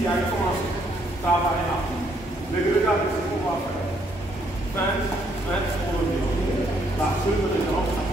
die Einkommen dabei ab. Wir gewinnen das Oberfeld. Fans, Fans, Olympia. Nach Silber, der Hauptsache.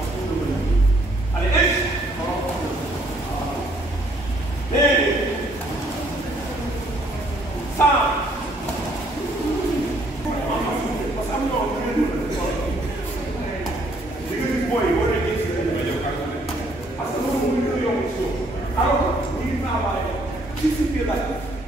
Gracias.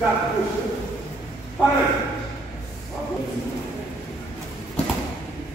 garde gauche pareil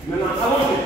Maintenant, allongez.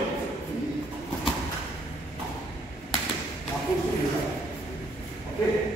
Est ça. OK. Et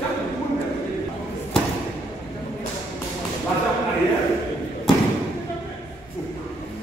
là, vous pouvez mettre la jambe arrière.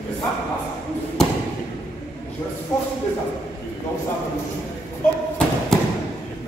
Et ça, pousse. Je sur les appuis. Donc ça. Hop.